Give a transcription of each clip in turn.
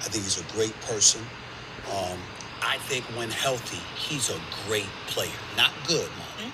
I think he's a great person. Um, I think when healthy, he's a great player. Not good, Mom.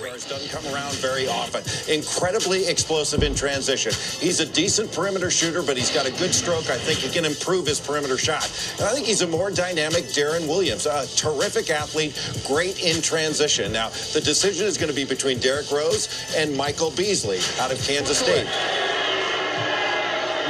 Great. Doesn't come around very often. Incredibly explosive in transition. He's a decent perimeter shooter, but he's got a good stroke. I think he can improve his perimeter shot. And I think he's a more dynamic Deron Williams, a terrific athlete, great in transition. Now, the decision is going to be between Derrick Rose and Michael Beasley out of Kansas State.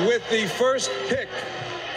With the first pick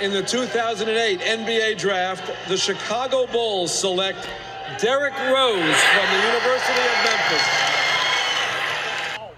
in the 2008 NBA draft, the Chicago Bulls select Derrick Rose from the University of Memphis.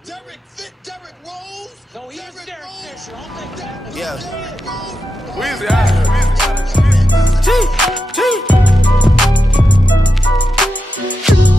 Derrick Derrick Rose. No, he's Derrick Derek Rose. Fisher. I'll take that. Yeah. Derrick Rose. Ah, ah, weezy,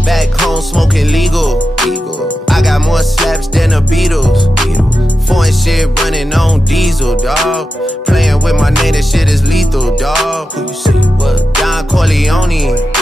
Back home smoking legal. legal. I got more slaps than the Beatles. Beatles. Foreign shit running on diesel, dog. Playing with that shit is lethal, dog. Who you see? What? Don Corleone.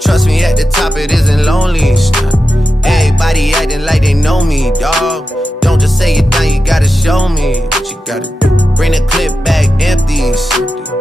Trust me, at the top it isn't lonely. Everybody acting like they know me, dog. Don't just say it down, you gotta show me what you gotta do. Bring the clip back empty.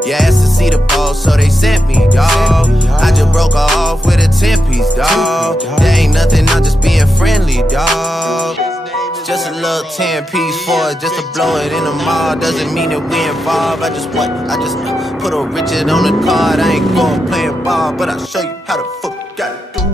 You asked to see the ball, so they sent me, dog. I just broke her off with a 10 piece, dog. There ain't nothing, I'm just being friendly, dog. Just a little 10 piece for it, just to blow it in the mall. Doesn't mean that we involved. I just what? I just put a Richard on the card. I ain't going playing ball, but I'll show you how the fuck gotta do.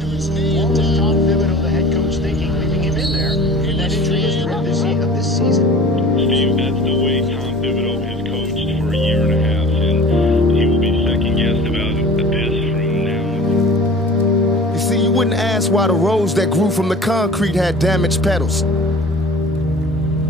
To his knee. This, se- of this season? Steve, that's the way Tom Thibodeau has coached for a year and a half, and he will be second guessed about this from now on. You see, you wouldn't ask why the rose that grew from the concrete had damaged petals.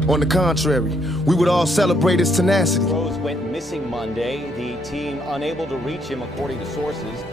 On the contrary, we would all celebrate his tenacity. Rose went missing Monday. The team unable to reach him, according to sources.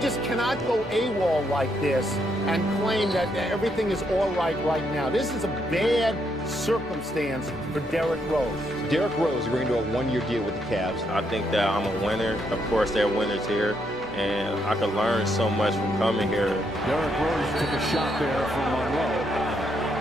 Just cannot go AWOL like this and claim that everything is all right right now. This is a bad circumstance for Derrick Rose. Derrick Rose agreeing to a one-year deal with the Cavs. I think that I'm a winner. Of course, there are winners here, and I could learn so much from coming here. Derrick Rose took a shot there from Monroe.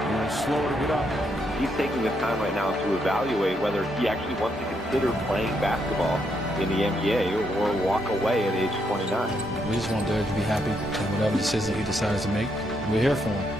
And slow to get up. He's taking his time right now to evaluate whether he actually wants to consider playing basketball in the NBA or walk away at age 29. We just want Derek to be happy with whatever decision he decides to make. We're here for him.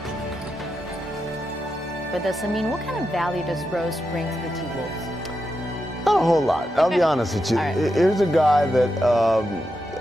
But does I mean, what kind of value does Rose bring to the T-Wolves? Not a whole lot. I'll be honest with you. All right. Here's a guy that um,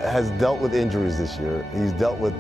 has dealt with injuries this year. He's dealt with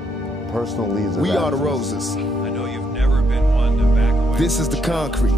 personal leaves. We are the roses. I know you've never been one to back away. This is the concrete.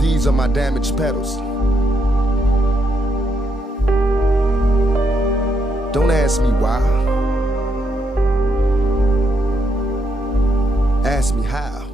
These are my damaged petals. Don't ask me why. Ask me how.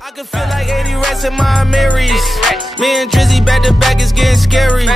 I can feel like 80 rats in my Marys. Me and Drizzy back to back is getting scary.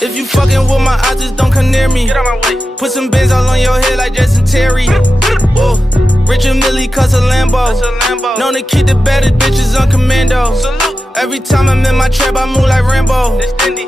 If you fucking with my eyes, just don't come near me. Put some bins all on your head like Jason Terry. Whoa. Richard Mille cuss a Lambo. Known to keep the baddest bitches on commando. Every time I'm in my trap, I move like Rambo.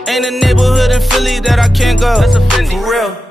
Ain't a neighborhood in Philly that I can't go. For real.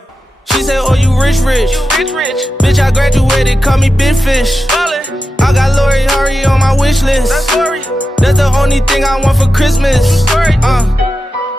She said, Oh, you rich, rich. rich rich Bitch, I graduated, call me Big Fish. I got Lori Harvey on my wish list. That's Lori. That's the only thing I want for Christmas. Uh.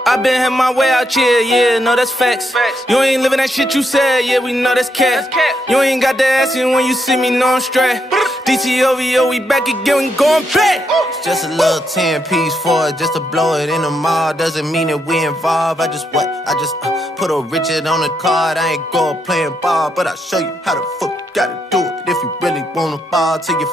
I been had my way out here, yeah, no, that's facts. facts. You ain't living that shit you said, yeah, we know that's cat. You ain't got the ass in when you see me, no, I'm straight. DTOVO, we back again, we going back. It's just a little 10 piece for it, just to blow it in the mall. Doesn't mean that we involved. I just what? I just uh, put a Richard on the card. I ain't go playing ball, but I'll show you how the fuck you gotta do it. If you really wanna fall till you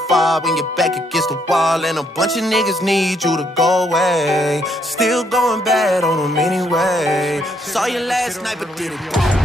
fall when you're back against the wall. And a bunch of niggas need you to go away. Still going bad on them anyway. Saw you last night, but did it wrong.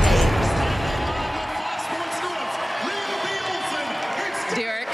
Derek.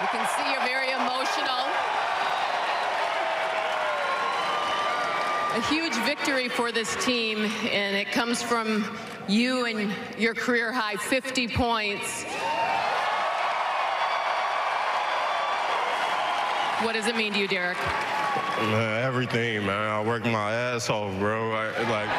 We can see you're very emotional. A huge victory for this team, and it comes from you and your career high 50 points. What does it mean to you, Derek? Man, everything, man. I work my ass off, bro. I, like.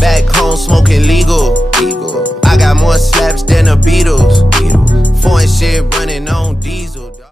Back home smoking legal. I got more slaps than the Beatles. Foreign shit running on diesel.